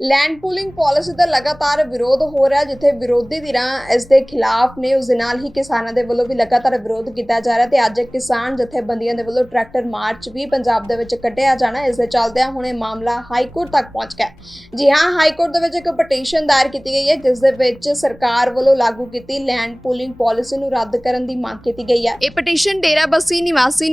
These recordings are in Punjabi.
ਲੈਂਡ ਪੂਲਿੰਗ ਪਾਲਿਸੀ ਦਾ ਲਗਾਤਾਰ ਵਿਰੋਧ ਹੋ ਰਿਹਾ ਜਿੱਥੇ ਵਿਰੋਧੀ ਧਿਰਾਂ ਇਸ ਦੇ ਖਿਲਾਫ ਨੇ, ਉਸ ਦੇ ਨਾਲ ਹੀ ਕਿਸਾਨਾਂ ਦੇ ਵੱਲੋਂ ਵੀ ਲਗਾਤਾਰ ਵਿਰੋਧ ਕੀਤਾ ਜਾ ਰਿਹਾ ਤੇ ਅੱਜ ਕਿਸਾਨ ਜਥੇਬੰਦੀਆਂ ਦੇ ਵੱਲੋਂ ਟਰੈਕਟਰ ਮਾਰਚ ਵੀ ਪੰਜਾਬ ਦੇ ਵਿੱਚ ਕੱਢਿਆ ਜਾਣਾ ਇਸ ਦੇ ਚੱਲਦਿਆਂ ਹੁਣ ਇਹ ਮਾਮਲਾ ਹਾਈ ਕੋਰਟ ਤੱਕ ਪਹੁੰਚ ਗਿਆ ਜੀ ਹਾਂ ਹਾਈ ਕੋਰਟ ਦੇ ਵਿੱਚ ਇੱਕ ਪਟੀਸ਼ਨ ਦਾਇਰ ਕੀਤੀ ਗਈ ਹੈ, ਜਿਸ ਦੇ ਵਿੱਚ ਸਰਕਾਰ ਵੱਲੋਂ ਲਾਗੂ ਕੀਤੀ ਲੈਂਡ ਪੂਲਿੰਗ ਪਾਲਿਸੀ ਨੂੰ ਰੱਦ ਕਰਨ ਦੀ ਮੰਗ ਕੀਤੀ ਗਈ ਹੈ। ਇਹ ਪਟੀਸ਼ਨ ਡੇਰਾਬੱਸੀ ਨਿਵਾਸੀ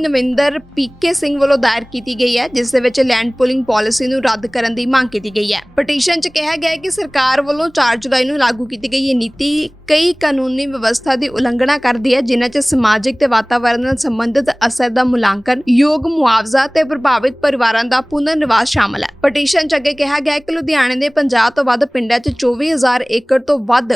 ਨਵਿੰਦਰ ਪੀਕੇ ਸਿੰਘ ਵੱਲੋਂ ਦਾਇਰ ਕੀਤੀ ਗਈ ਹੈ, ਜਿਸ ਦੇ ਵਿੱਚ ਲੈਂਡ ਪੂਲਿੰਗ ਪਾਲਿਸੀ ਨੂੰ ਰੱਦ ਕਰਨ ਦੀ ਮੰਗ ਕੀਤੀ ਗਈ ਹੈ। ਪਟੀਸ਼ਨ 'ਚ ਕਿਹਾ ਗਿਆ ਹੈ ਕਿ ਸਰਕਾਰ ਵੱਲੋਂ 4 ਜੁਲਾਈ ਨੂੰ ਲਾਗੂ ਕੀਤੀ ਗਈ ਇਹ ਨੀਤੀ ਕਈ ਕਾਨੂੰਨੀ ਵਿਵਸਥਾ ਦੀ ਉਲੰਘਣਾ ਕਰਦੀ ਹੈ, ਜਿਨ੍ਹਾਂ 'ਚ ਸਮਾਜਿਕ ਤੇ ਵਾਤਾਵਰਣ ਨਾਲ ਸੰਬੰਧਿਤ ਅਸਰ ਦਾ ਮੁਲਾਂਕਣ, ਯੋਗ ਮੁਆਵਜ਼ਾ ਤੇ ਪ੍ਰਭਾਵਿਤ ਪਰਿਵਾਰਾਂ ਦਾ ਪੁਨਰ ਨਿਵਾਸ ਸ਼ਾਮਲ ਹੈ। ਪਟੀਸ਼ਨ 'ਚ ਅੱਗੇ ਕਿਹਾ ਗਿਆ ਹੈ ਕਿ ਲੁਧਿਆਣੇ ਦੇ 50 ਤੋਂ ਵੱਧ ਪਿੰਡਾਂ 'ਚ 24000 ਏਕੜ ਤੋਂ ਵੱਧ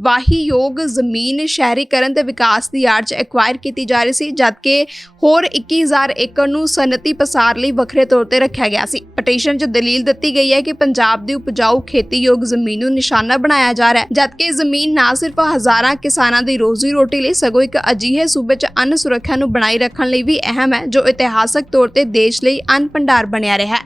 ਵਾਹੀਯੋਗ ਜ਼ਮੀਨ ਸ਼ਹਿਰੀਕਰਨ ਤੇ ਵਿਕਾਸ ਦੀ ਆੜ 'ਚ ਐਕਵਾਇਰ ਕੀਤੀ ਜਾ ਰਹੀ ਸੀ, ਜਦਕਿ ਹੋਰ 21000 ਏਕੜ ਨੂੰ ਸਨਅਤੀ ਪਸਾਰ ਲਈ ਵੱਖਰੇ ਤੌਰ ਤੇ ਰੱਖਿਆ ਗਿਆ ਸੀ। ਪਟੀਸ਼ਨ 'ਚ ਦਲੀਲ ਦਿੱਤੀ ਗਈ ਹੈ ਕਿ ਪੰਜਾਬ ਦੀ ਉਪਜਾਊ ਖੇਤੀਯੋਗ ਜ਼ਮੀਨ ਨੂੰ ਨਿਸ਼ਾਨਾ ਬਣਾਇਆ ਜਾ ਰਿਹਾ ਹੈ, ਜਦਕਿ ਇਹ ਜ਼ਮੀਨ ਨਾ ਸਿਰਫ ਹਜ਼ਾਰਾਂ ਕਿਸਾਨਾਂ ਦੀ ਰੋਜ਼ੀ ਰੋਟੀ ਲਈ, ਸਗੋਂ ਇੱਕ ਅਜਿਹੇ ਸੂਬੇ 'ਚ ਅੰਨ ਸੁਰੱਖਿਆ ਨੂੰ ਬਣਾਈ ਰੱਖਣ ਲਈ ਵੀ ਅਹਿਮ ਹੈ, ਜੋ ਇਤਿਹਾਸਕ ਤੌਰ ਤੇ ਦੇਸ਼ ਲਈ ਅੰਨ ਭੰਡਾਰ ਬਣਿਆ ਰਿਹਾ ਹੈ।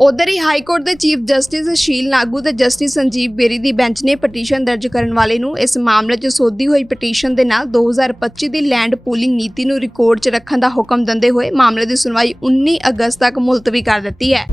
ਉਧਰ ਹੀ ਹਾਈ ਕੋਰਟ ਦੇ ਚੀਫ ਜਸਟਿਸ ਸ਼ੀਲ ਨਾਗੂ ਤੇ ਜਸਟਿਸ ਸੰਜੀਵ ਬੇਰੀ ਦੀ ਬੈਂਚ ਨੇ ਪਟੀਸ਼ਨ ਦਰਜ ਕਰਨ ਵਾਲੇ ਨੂੰ ਇਸ ਮਾਮਲੇ 'ਚ ਸੋਧੀ ਹੋਈ ਪਟੀਸ਼ਨ ਦੇ ਨਾਲ 2025 ਦੀ ਲੈਂਡ ਪੂਲਿੰਗ ਨੀਤੀ ਨੂੰ ਰਿਕਾਰਡ 'ਚ ਰੱਖਣ ਦਾ ਹੁਕਮ ਦਿੰਦੇ ਹੋਏ ਮਾਮਲੇ ਦੀ ਸੁਣਵਾਈ 19 ਅਗਸਤ ਤੱਕ ਮੁਲਤਵੀ ਕਰ ਦਿੱਤੀ ਹੈ।